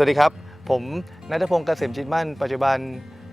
สวัสดีครับ ผมนัทพงศ์เกษมจิตมั่น ปัจจุบัน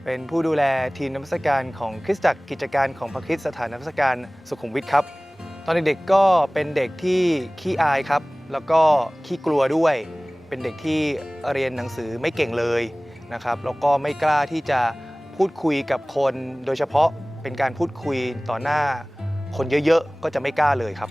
เป็นผู้ดูแลทีมนมัสการของคริสตจักรกิจการของพระคริสตสถานนมัสการสุขุมวิทครับ ตอนเด็กๆก็เป็นเด็กที่ขี้อายครับ แล้วก็ขี้กลัวด้วย เป็นเด็กที่เรียนหนังสือไม่เก่งเลยนะครับแล้วก็ไม่กล้าที่จะพูดคุยกับคนโดยเฉพาะเป็นการพูดคุยต่อหน้าคนเยอะๆ ก็จะไม่กล้าเลยครับ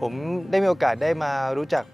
ผมได้มีโอกาสได้มารู้จัก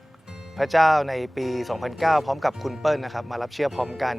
พระเจ้าในปี 2009 พร้อมกับคุณเปิ้ลนะครับมารับเชื่อพร้อมกัน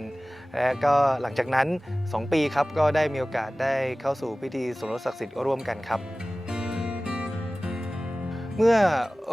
และก็หลังจากนั้น 2 ปีครับก็ได้มีโอกาสได้เข้าสู่พิธีสมรสศักดิ์สิทธิ์ร่วมกันครับ เมื่อ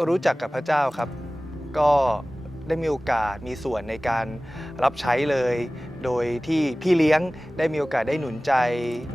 รู้จักกับพระเจ้าครับ ก็ได้มีโอกาสมีส่วนในการรับใช้เลย โดยที่พี่เลี้ยงได้มีโอกาสได้หนุนใจ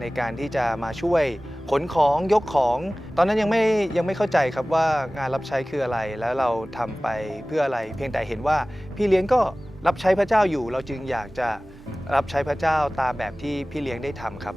ในการที่จะมาช่วย ขนของยกของ ตอนนั้นยังไม่ยังไม่เข้าใจครับว่างานรับใช้คืออะไร แล้วเราทำไปเพื่ออะไร เพียงแต่เห็นว่าพี่เลี้ยงก็รับใช้พระเจ้าอยู่ เราจึงอยากจะรับใช้พระเจ้าตามแบบที่พี่เลี้ยงได้ทำครับ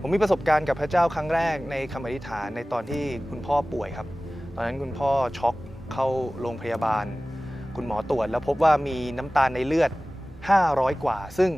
ผมมีประสบการณ์กับพระเจ้าครั้งแรกในคำอธิษฐานในตอนที่คุณพ่อป่วยครับ ตอนนั้นคุณพ่อช็อกเข้าโรงพยาบาล คุณหมอตรวจแล้วพบว่ามีน้ำตาลในเลือด 500 กว่า ซึ่ง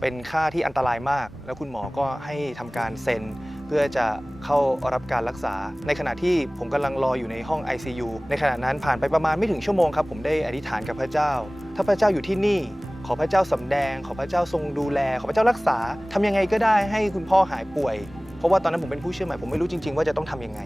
เป็นค่าที่อันตรายมาก แล้วคุณหมอก็ให้ทำการเซ็น เพื่อจะเข้ารับการรักษา ในขณะที่ผมกำลังรออยู่ในห้อง ICU ในขณะนั้นผ่านไปประมาณไม่ถึงชั่วโมงครับ ผมได้อธิษฐานกับพระเจ้า ถ้าพระเจ้าอยู่ที่นี่ ขอพระเจ้าสำแดง ขอพระเจ้าทรงดูแล ขอพระเจ้ารักษาทำยังไงก็ได้ให้คุณพ่อหายป่วย เพราะว่าตอนนั้นผมเป็นผู้เชื่อใหม่ผมไม่รู้จริง ๆ ว่าจะต้องทำยังไง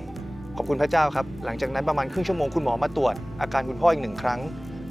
ขอบคุณพระเจ้าครับ หลังจากนั้นประมาณครึ่งชั่วโมงคุณหมอมาตรวจอาการคุณพ่ออีกหนึ่งครั้ง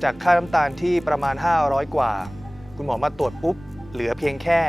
จากค่าน้ำตาลที่ประมาณ 500 กว่า คุณหมอมาตรวจปุ๊บ เหลือเพียงแค่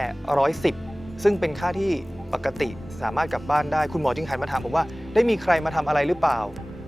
110 ซึ่งเป็นค่าที่ปกติสามารถกลับบ้านได้ คุณหมอจึงหันมาถามผมว่าได้มีใครมาทำอะไรหรือเปล่า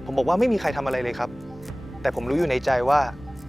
ผมบอกว่าไม่มีใครทำอะไรเลยครับ แต่ผมรู้อยู่ในใจว่า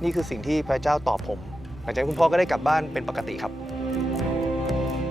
นี่คือสิ่งที่พระเจ้าตอบผม หลังจากนั้นคุณพ่อก็ได้กลับบ้านเป็นปกติครับ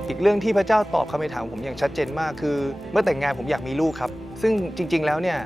อีกเรื่องที่พระเจ้าตอบคำอธิษฐานของผมอย่างชัดเจนมากคือ เมื่อแต่งงานผมอยากมีลูกครับ ซึ่งจริง ๆ แล้วเนี่ย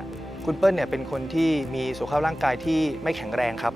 คุณเปิ้ลเนี่ยเป็นคนที่มีสุขภาพร่างกายที่ไม่แข็งแรงครับ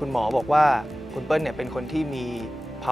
คุณหมอบอกว่าคุณเปิ้ลเนี่ยเป็นคนที่มี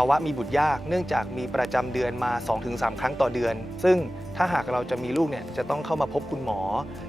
าวะมีบุตรยาก เนื่องจากมีประจำเดือนมา 2-3 ครั้งต่อเดือน ซึ่งถ้าหากเราจะมีลูกเนี่ยจะต้องเข้ามาพบคุณหมอ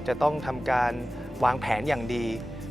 จะต้องทำการวางแผนอย่างดี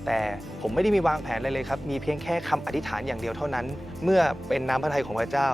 แต่ผมไม่ได้มีวางแผนเลยเลยครับ มีเพียงแค่คำอธิษฐานอย่างเดียวเท่านั้น เมื่อเป็นน้ำพระทัยของพระเจ้า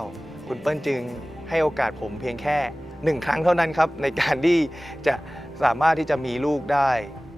คุณเปิ้ลจึงให้โอกาสผมเพียงแค่หนึ่งครั้งเท่านั้นครับ ในการที่จะสามารถที่จะมีลูกได้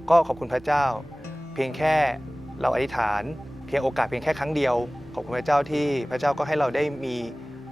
ก็ขอบคุณพระเจ้า เพียงแค่เราอธิษฐาน เพียงโอกาสเพียงแค่ครั้งเดียว ขอบคุณพระเจ้าที่พระเจ้าก็ให้เราได้มี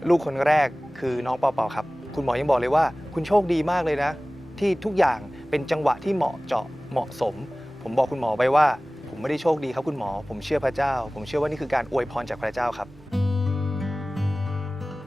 ลูกคนแรกคือน้องเปาเปาครับ คุณหมอยังบอกเลยว่า คุณโชคดีมากเลยนะ ที่ทุกอย่างเป็นจังหวะที่เหมาะเจาะเหมาะสม ผมบอกคุณหมอไปว่า ผมไม่ได้โชคดีครับคุณหมอ ผมเชื่อพระเจ้า ผมเชื่อว่านี่คือการอวยพรจากพระเจ้าครับ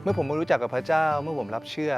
เมื่อผมมารู้จักกับพระเจ้า เมื่อผมรับเชื่อ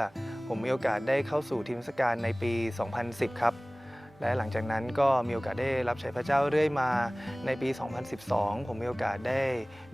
ผมมีโอกาสได้เข้าสู่ทีมสการในปี 2010 ครับ และหลังจากนั้นก็มีโอกาสได้รับใช้พระเจ้าเรื่อยมาในปี 2012 ผมมีโอกาสได้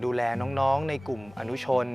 ดูแลน้องๆ ในกลุ่มอนุชน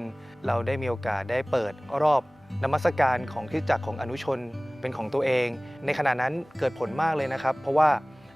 เราได้มีโอกาสได้เปิดรอบนมัสการของคริสตจักรของอนุชนเป็นของตัวเอง ในขณะนั้นเกิดผลมากเลยนะครับ เพราะว่า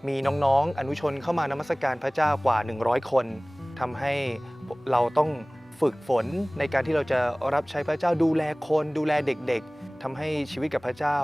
มีน้องๆ อนุชนเข้ามานมัสการพระเจ้ากว่า 100 คนทำให้เราต้องฝึกฝนในการที่เราจะรับใช้พระเจ้าดูแลคนดูแลเด็ก ๆทำให้ชีวิตกับพระเจ้า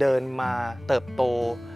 เดินมาเติบโต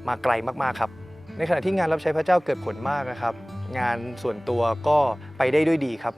มาไกลมากๆครับ ในขณะที่งานรับใช้พระเจ้าเกิดผลมากนะครับ งานส่วนตัวก็ไปได้ด้วยดีครับ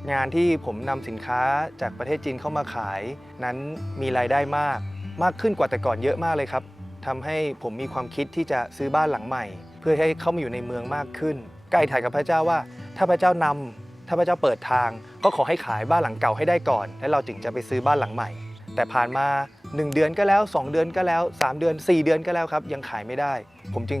งานที่ผมนำสินค้าจากประเทศจีนเข้ามาขาย นั้นมีรายได้มาก มากขึ้นกว่าแต่ก่อนเยอะมากเลยครับทำให้ผมมีความคิดที่จะซื้อบ้านหลังใหม่ เพื่อให้เข้ามาอยู่ในเมืองมากขึ้นใกล้ถ่ายกับพระเจ้าว่า ถ้าพระเจ้านำถ้าพระเจ้าเปิดทาง ก็ขอให้ขายบ้านหลังเก่าให้ได้ก่อน แล้วเราจึงจะไปซื้อบ้านหลังใหม่ แต่ผ่านมา 1 เดือนก็แล้ว 2 เดือนก็แล้ว 3 เดือน 4 เดือนก็แล้วครับ ยังขายไม่ได้ ผมจึง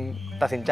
ตัดสินใจ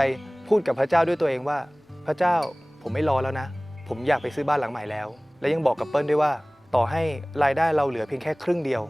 พูดกับพระเจ้าด้วยตัวเองว่า พระเจ้าผมไม่รอแล้วนะ ผมอยากไปซื้อบ้านหลังใหม่แล้ว และยังบอกกับเปิ้ลด้วยว่า ต่อให้รายได้เราเหลือเพียงแค่ครึ่งเดียว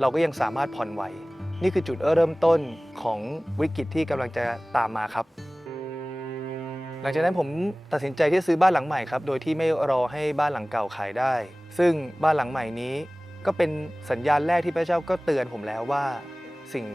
เราก็ยังสามารถผ่อนไหว นี่คือจุดเริ่มต้นของวิกฤตที่กำลังจะตามมาครับ หลังจากนั้นผมตัดสินใจที่จะซื้อบ้านหลังใหม่ครับ โดยที่ไม่รอให้บ้านหลังเก่าขายได้ ซึ่งบ้านหลังใหม่นี้ ก็เป็นสัญญาณแรกที่พระเจ้าก็เตือนผมแล้วว่า สิ่ง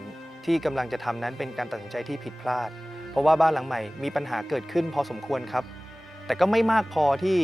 ที่กำลังจะทำนั้นเป็นการตัดสินใจที่ผิดพลาด เพราะว่าบ้านหลังใหม่มีปัญหาเกิดขึ้นพอสมควรครับ แต่ก็ไม่มากพอที่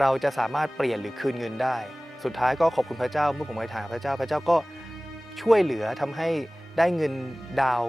เราจะสามารถเปลี่ยนหรือคืนเงินได้ สุดท้ายก็ขอบคุณพระเจ้าเมื่อผมไปถามพระเจ้า พระเจ้าก็ช่วยเหลือทำให้ได้เงินดาว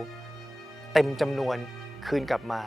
เต็มจำนวนคืนกลับมา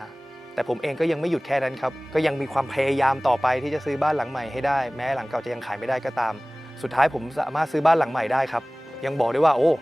แต่ผมเองก็ยังไม่หยุดแค่นั้นครับ ก็ยังมีความพยายามต่อไปที่จะซื้อบ้านหลังใหม่ให้ได้ แม้หลังเก่าจะยังขายไม่ได้ก็ตาม สุดท้ายผมสามารถซื้อบ้านหลังใหม่ได้ครับ ยังบอกได้ว่าโอ้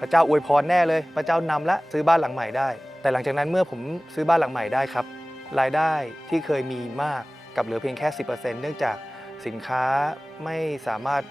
พระเจ้าอวยพรแน่เลย พระเจ้านำและซื้อบ้านหลังใหม่ได้ แต่หลังจากนั้นเมื่อผมซื้อบ้านหลังใหม่ได้ครับ รายได้ที่เคยมีมากกับเหลือเพียงแค่ 10%เนื่องจากสินค้าไม่สามารถ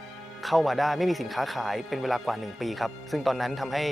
เข้ามาได้ไม่มีสินค้าขายเป็นเวลากว่า 1 ปีครับ ซึ่งตอนนั้นทำให้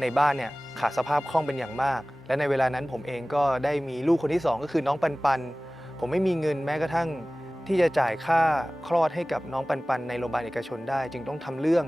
ในบ้านเนี่ยขาดสภาพคล่องเป็นอย่างมาก และในเวลานั้นผมเองก็ได้มีลูกคนที่สองก็คือน้องปันปัน ผมไม่มีเงินแม้กระทั่ง ที่จะจ่ายค่าคลอดให้กับน้องปันปันในโรงพยาบาลเอกชนได้ จึงต้องทำเรื่อง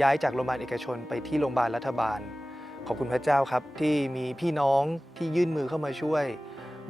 ย้ายจากโรงพยาบาลเอกชนไปที่โรงพยาบาลรัฐบาล ขอบคุณพระเจ้าครับที่มีพี่น้องที่ยื่นมือเข้ามาช่วย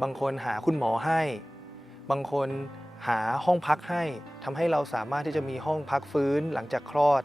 บางคนหาคุณหมอให้ บางคนหาห้องพักให้ทำให้เราสามารถที่จะมีห้องพักฟื้นหลังจากคลอด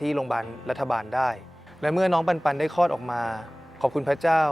ที่โรงพยาบาลรัฐบาลได้ และเมื่อน้องปันปันได้คลอดออกมา ขอบคุณพระเจ้า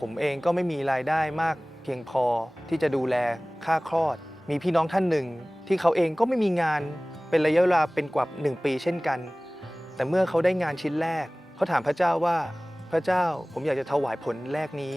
ผมเองก็ไม่มีรายได้มากเพียงพอที่จะดูแลค่าคลอด มีพี่น้องท่านหนึ่ง ที่เขาเองก็ไม่มีงานเป็นระยะเวลาเป็นกว่าหนึ่งปีเช่นกัน แต่เมื่อเขาได้งานชิ้นแรก เขาถามพระเจ้าว่าพระเจ้าผมอยากจะถวายผลแรกนี้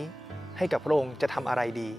ให้กับพระองค์จะทำอะไรดี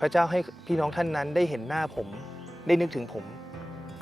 พระเจ้าให้พี่น้องท่านนั้นได้เห็นหน้าผม ได้นึกถึงผม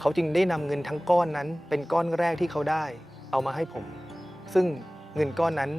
เขาจึงได้นำเงินทั้งก้อนนั้น เป็นก้อนแรกที่เขาได้ เอามาให้ผม ซึ่งเงินก้อนนั้น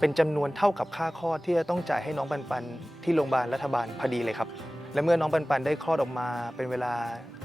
เป็นจำนวนเท่ากับค่าคลอดที่จะต้องจ่ายให้น้องปันปันที่โรงพยาบาลรัฐบาลพอดีเลยครับ และเมื่อน้องปันปันได้คลอดออกมาเป็นเวลา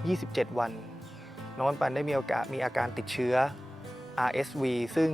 27 วัน น้องปันปันได้มีโอกาสมีอาการติดเชื้อ RSV ซึ่ง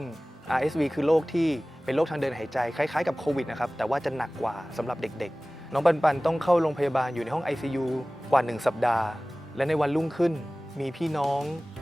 RSV คือโรคที่เป็นโรคทางเดินหายใจคล้ายๆกับโควิดนะครับ แต่ว่าจะหนักกว่าสำหรับเด็กๆ น้องปันปันต้องเข้าโรงพยาบาลอยู่ในห้อง ICU กว่า 1 สัปดาห์ และในวันรุ่งขึ้น มีพี่น้อง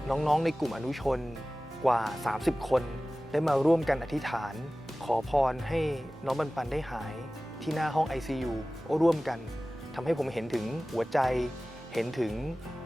น้องๆ ในกลุ่มอนุชนกว่า 30 คน ได้มาร่วมกันอธิษฐาน ขอพรให้น้องปันปันได้หายที่หน้าห้อง ICU ร่วมกัน ทำให้ผมเห็นถึงหัวใจ เห็นถึง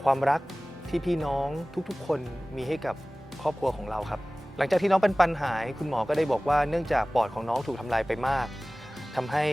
ความรักที่พี่น้องทุกๆ คนมีให้กับครอบครัวของเราครับ หลังจากที่น้องปันปันหายคุณหมอก็ได้บอกว่าเนื่องจากปอดของน้องถูกทำลายไปมากทำให้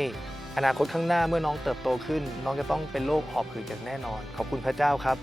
อนาคตข้างหน้าเมื่อน้องเติบโตขึ้น น้องจะต้องเป็นโรคหอบหืดอย่างแน่นอน ขอบคุณพระเจ้าครับ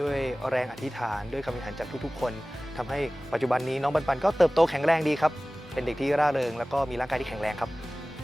ด้วยแรงอธิษฐานด้วยคำอธิษฐานจากทุกๆ คนทำให้ปัจจุบันนี้น้องปันปันก็เติบโตแข็งแรงดีครับ เป็นเด็กที่ร่าเริงแล้วก็มีร่างกายที่แข็งแรงครับ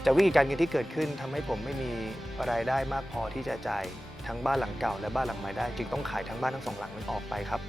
จากวิกฤตการเงินที่เกิดขึ้นทำให้ผมไม่มีรายได้มากพอที่จะจ่ายทั้งบ้านหลังเก่าและบ้านหลังใหม่ได้ จึงต้องขายทั้งบ้านทั้งสองหลังนั้นออกไปครับ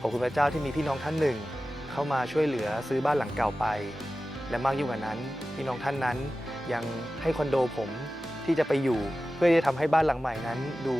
ขอบคุณพระเจ้าที่มีพี่น้องท่านหนึ่ง เข้ามาช่วยเหลือซื้อบ้านหลังเก่าไป และมากยิ่งกว่านั้น พี่น้องท่านนั้นยังให้คอนโดผมที่จะไปอยู่ เพื่อที่จะทำให้บ้านหลังใหม่นั้น ดู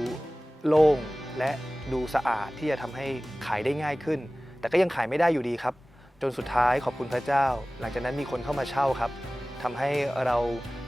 โล่งและดูสะอาดที่จะทำให้ขายได้ง่ายขึ้น แต่ก็ยังขายไม่ได้อยู่ดีครับ จนสุดท้ายขอบคุณพระเจ้า หลังจากนั้นมีคนเข้ามาเช่าครับ ทำให้เรา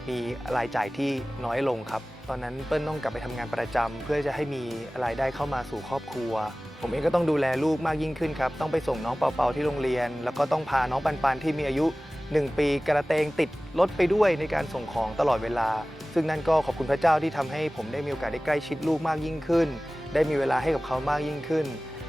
มีรายจ่ายที่น้อยลงครับ ตอนนั้นเปิ้ลต้องกลับไปทำงานประจำเพื่อจะให้มีรายได้เข้ามาสู่ครอบครัว ผมเองก็ต้องดูแลลูกมากยิ่งขึ้นครับ ต้องไปส่งน้องเปาเปาที่โรงเรียน แล้วก็ต้องพาน้องปันปันที่มีอายุ 1 ปีกระเตงติดรถไปด้วยในการส่งของตลอดเวลา ซึ่งนั่นก็ขอบคุณพระเจ้าที่ทำให้ผมได้มีโอกาสได้ใกล้ชิดลูกมากยิ่งขึ้น ได้มีเวลาให้กับเขามากยิ่งขึ้น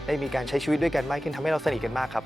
ได้มีการใช้ชีวิตด้วยกันมากขึ้นทำให้เราสนิทกันมากครับ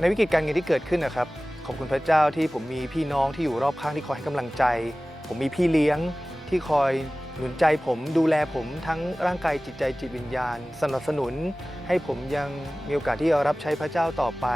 ในวิกฤตการเงินที่เกิดขึ้นนะครับ ขอบคุณพระเจ้าที่ผมมีพี่น้องที่อยู่รอบข้างที่คอยให้กำลังใจ ผมมีพี่เลี้ยงที่คอยหนุนใจผมดูแลผมทั้งร่างกายจิตใจจิตวิญญาณ สนับสนุน ให้ผมยังมีโอกาสที่จะรับใช้พระเจ้าต่อไป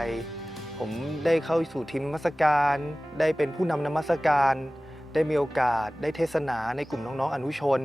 ผมได้เข้าสู่ทีมนมัสการ ได้เป็นผู้นำนมัสการ ได้มีโอกาสได้เทศนาในกลุ่มน้องๆอนุชน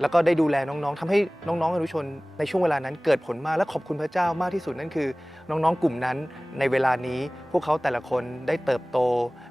แล้วก็ได้ดูแลน้องๆทำให้น้องๆอนุชนในช่วงเวลานั้นเกิดผลมากและขอบคุณพระเจ้ามากที่สุดนั่นคือ น้องๆกลุ่มนั้นในเวลานี้พวกเขาแต่ละคนได้เติบโต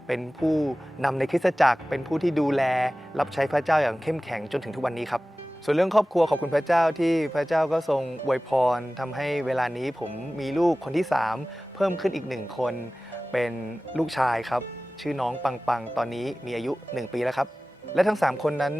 เป็นผู้นำในคริสตจักร เป็นผู้ที่ดูแล รับใช้พระเจ้าอย่างเข้มแข็งจนถึงทุกวันนี้ครับส่วนเรื่องครอบครัวขอบคุณพระเจ้าที่พระเจ้าก็ทรงอวยพรทำให้เวลานี้ผมมีลูกคนที่ 3 เพิ่มขึ้นอีกหนึ่งคน เป็นลูกชายครับ ชื่อน้องปังปังตอนนี้มีอายุ 1 ปีแล้วครับ และทั้ง 3 คนนั้น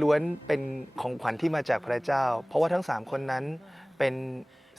ล้วนเป็นของขวัญที่มาจากพระเจ้า เพราะว่าทั้ง 3 คนนั้นเป็น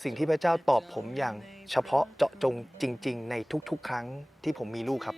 สิ่งที่พระเจ้าตอบผมอย่างเฉพาะเจาะจงจริง ๆ ในทุกๆ ครั้งที่ผมมีลูกครับ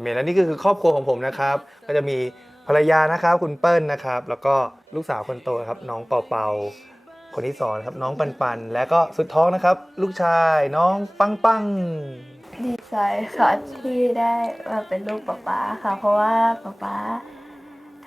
เมและนี่ก็คือครอบครัวของผมนะครับ ก็จะมีภรรยานะครับ คุณเปิ้ลนะครับ แล้วก็ลูกสาวคนโตครับ น้องเปาเปาคนที่สองนะครับ น้องปันปัน และก็สุดท้องนะครับ ลูกชายน้องปังปังดีใจค่ะที่ได้มาเป็นลูกป๊าป๊าค่ะ เพราะว่าป๊าป๊า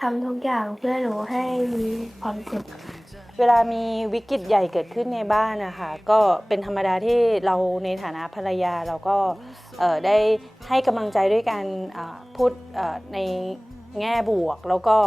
ทำทุกอย่างเพื่อหนูให้มีความสุขเวลามีวิกฤตใหญ่เกิดขึ้นในบ้านนะคะก็เป็นธรรมดาที่เราในฐานะภรรยาเราก็ได้ให้กำลังใจด้วยการพูดในแง่บวก แล้วก็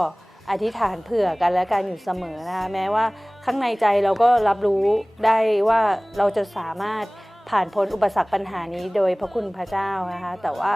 อธิษฐานเผื่อกันและกันอยู่เสมอนะคะแม้ว่าข้างในใจเราก็รับรู้ได้ว่าเราจะสามารถผ่านพ้นอุปสรรคปัญหานี้โดยพระคุณพระเจ้านะคะแต่ว่า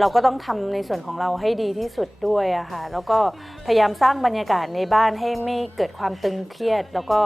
เราก็ต้องทำในส่วนของเราให้ดีที่สุดด้วยอะค่ะแล้วก็พยายามสร้างบรรยากาศในบ้านให้ไม่เกิดความตึงเครียด แล้วก็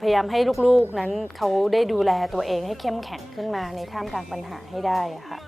พยายามให้ลูกๆนั้นเขาได้ดูแลตัวเองให้เข้มแข็งขึ้นมาในท่ามกลางปัญหาให้ได้อะค่ะ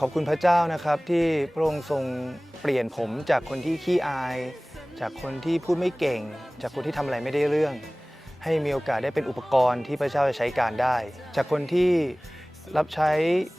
ขอบคุณพระเจ้านะครับที่พระองค์ทรงเปลี่ยนผมจากคนที่ขี้อาย จากคนที่พูดไม่เก่ง จากคนที่ทำอะไรไม่ได้เรื่อง ให้มีโอกาสได้เป็นอุปกรณ์ที่พระเจ้าจะใช้การได้ จากคนที่ รับใช้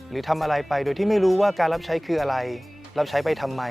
หรือทำอะไรไป โดยที่ไม่รู้ว่าการรับใช้คืออะไร รับใช้ไปทำไม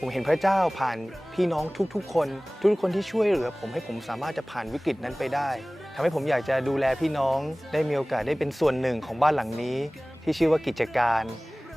ผมเห็นพระเจ้าผ่านพี่น้องทุกๆ คน ทุกๆคนที่ช่วยเหลือ ผมให้ผมสามารถจะผ่านวิกฤตนั้นไปได้ทำให้ผมอยากจะดูแลพี่น้องได้มีโอกาสได้เป็นส่วนหนึ่งของบ้านหลังนี้ ที่ชื่อว่ากิจการ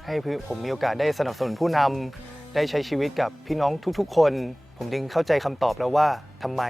ให้ผมมีโอกาสได้สนับสนุนผู้นำได้ใช้ชีวิตกับพี่น้องทุกๆ คน ผมจึงเข้าใจคำตอบแล้วว่าทำไม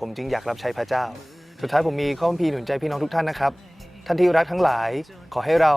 ผมจึงอยากรับใช้พระเจ้า สุดท้ายผมมีข้อพีร์หนุนใจพี่น้องทุกท่านนะครับ ท่านที่รักทั้งหลาย ขอให้เรา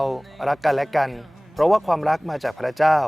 รักกันและกัน เพราะว่าความรักมาจากพระเจ้า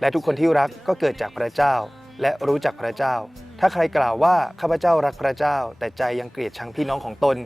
และทุกคนที่รักก็เกิดจากพระเจ้า และรู้จักพระเจ้า ถ้าใครกล่าวว่าข้าพเจ้ารักพระเจ้า แต่ใจยังเกลียดชังพี่น้องของตน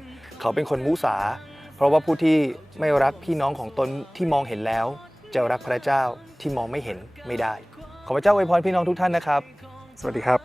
เขาเป็นคนมุสา เพราะว่าผู้ที่ไม่รักพี่น้องของตนที่มองเห็นแล้ว จะรักพระเจ้าที่มองไม่เห็นไม่ได้ ขอพระเจ้าอวยพรพี่น้องทุกท่านนะครับ สวัสดีครับ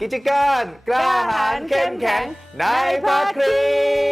กิจการกล้าหาญเข้มแข็งในพระคริสต์